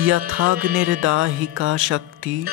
यथाग्निर्दाहिका शक्ति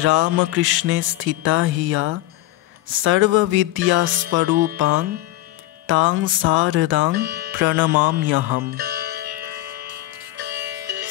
रामकृष्णे स्थिता हि या সর্ববিদ্যাস্বরূপাং তাং সারদাং প্রণমাম্যহম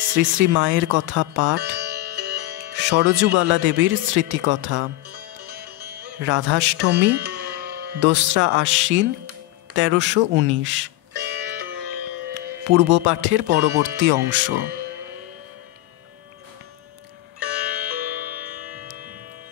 শ্রী শ্রী মায়ের কথা পাঠ সরজুবালা দেবীর স্মৃতিকথা রাধাষ্টমী দোসরা আশ্বিন তেরোশো উনিশ পূর্বপাঠের পরবর্তী অংশ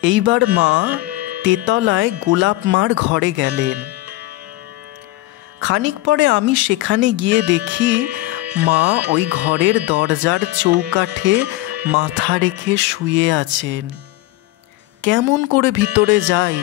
এইবার মা তেতলায় গোলাপ মার ঘরে গেলেন। খানিক পরে আমি সেখানে গিয়ে দেখি মা ওই ঘরের দরজার চৌকাঠে মাথা রেখে শুয়ে আছেন। কেমন করে ভিতরে যাই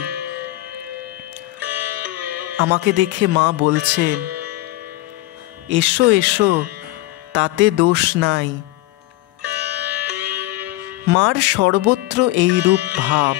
আমাকে দেখে মা বলছেন, এসো এসো, তাতে দোষ নাই। মার সর্বত্র এইরূপ ভাব।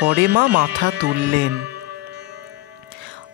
পরে মা মাথা তুললেন।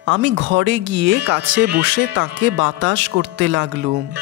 আমি ঘরে গিয়ে কাছে বসে তাকে বাতাস করতে লাগলুম।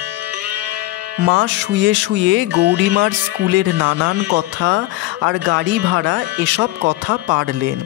মা শুয়ে শুয়ে গৌরীমার স্কুলের নানান কথা আর গাড়ি ভাড়া এসব কথা পারলেন।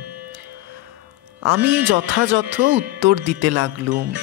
আমি যথাযথ উত্তর দিতে লাগলুম।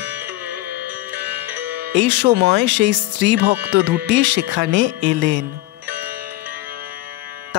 এই সময় সেই স্ত্রী ভক্ত দুটি সেখানে এলেন।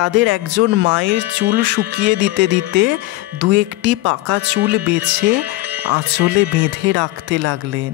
তাদের একজন মায়ের চুল শুকিয়ে দিতে দিতে দু একটি পাকা চুল বেছে আঁচলে বেঁধে রাখতে লাগলেন।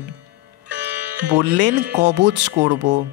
বললেন, কবচ করব।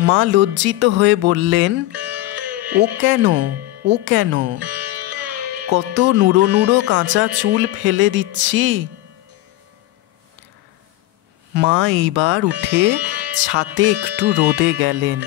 মা লজ্জিত হয়ে বললেন, ও কেন? ও কেন? কত নুড়ো নুড়ো কাঁচা চুল ফেলে দিচ্ছি। মা এইবার উঠে ছাতে একটু রোদে গেলেন।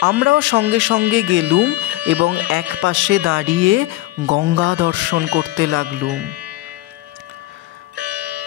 আমরাও সঙ্গে সঙ্গে গেলুম এবং এক পাশে দাঁড়িয়ে গঙ্গা দর্শন করতে লাগলুম।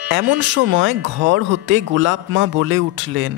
এমন সময় ঘর হতে গোলাপ মা বলে উঠলেন,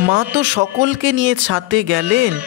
মা তো সকলকে নিয়ে ছাতে গেলেন,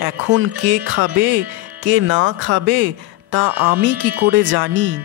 এখন কে খাবে, কে না খাবে, তা আমি কি করে জানি?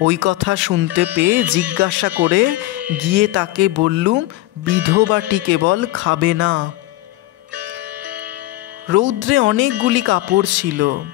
ওই কথা শুনতে পেয়ে জিজ্ঞাসা করে, গিয়ে তাকে বললুম বিধবাটি কেবল খাবে না। রৌদ্রে অনেকগুলি কাপড় ছিল।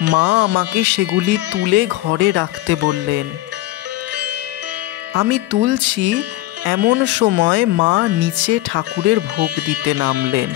মা আমাকে সেগুলি তুলে ঘরে রাখতে বললেন। আমি তুলছি, এমন সময় মা নিচে ঠাকুরের ভোগ দিতে নামলেন।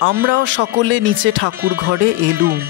আমরাও সকলে নিচে ঠাকুর ঘরে এলুম।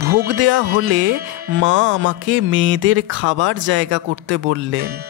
ভোগ দেয়া হলে মা আমাকে মেয়েদের খাবার জায়গা করতে বললেন।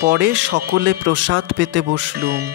পরে সকলে প্রসাদ পেতে বসলুম।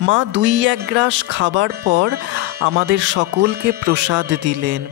মা দুই এক গ্রাস খাবার পর আমাদের সকলকে প্রসাদ দিলেন।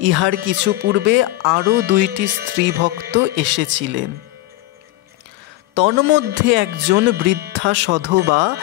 ইহার কিছু পূর্বে আরও দুইটি স্ত্রী ভক্ত এসেছিলেন। তন্মধ্যে একজন বৃদ্ধা সধবা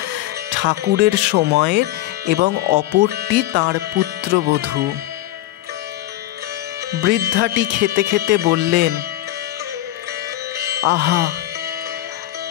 ঠাকুরের সময়ের এবং অপরটি তার পুত্রবধূ। বৃদ্ধাটি খেতে খেতে বললেন, আহা,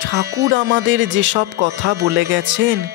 ঠাকুর আমাদের যেসব কথা বলে গেছেন,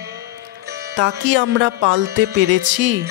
তা কি আমরা পালতে পেরেছি?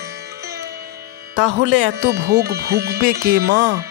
তাহলে এত ভোগ ভুগবে কে মা?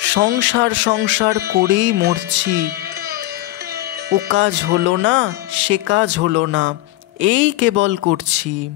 সংসার সংসার করেই মরছি। ও কাজ হলো না, সে কাজ হলো না। এই কেবল করছি।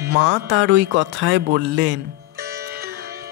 মা তার ওই কথায় বললেন,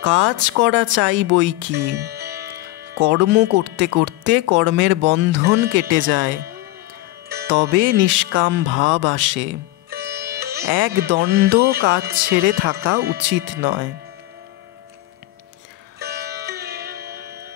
কাজ করা চাই বই কি? কর্ম করতে করতে কর্মের বন্ধন কেটে যায়, তবে নিষ্কাম ভাব আসে। এক দণ্ড কাজ ছেড়ে থাকা উচিত নয়।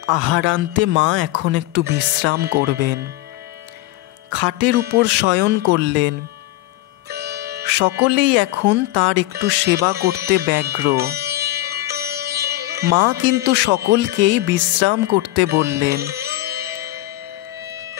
আহারান্তে মা এখন একটু বিশ্রাম করবেন। খাটের উপর শয়ন করলেন। সকলেই এখন তার একটু সেবা করতে ব্যগ্র। মা কিন্তু সকলকেই বিশ্রাম করতে বললেন।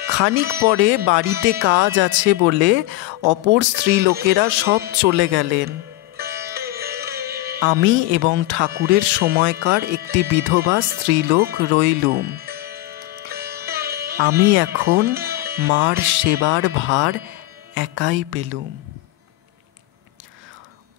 খানিক পরে বাড়িতে কাজ আছে বলে অপর স্ত্রীলোকেরা সব চলে গেলেন। আমি এবং ঠাকুরের সময়কার একটি বিধবা স্ত্রীলোক রইলুম। আমি এখন মার সেবার ভার একাই পেলুম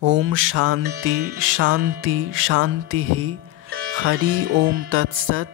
ওম শান্তি শান্তি শান্তি হরি ওম তৎসৎ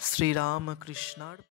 শ্রীরামকৃষ্ণার